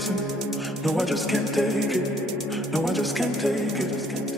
reason. No, I just can't take it. No, I just can't take it.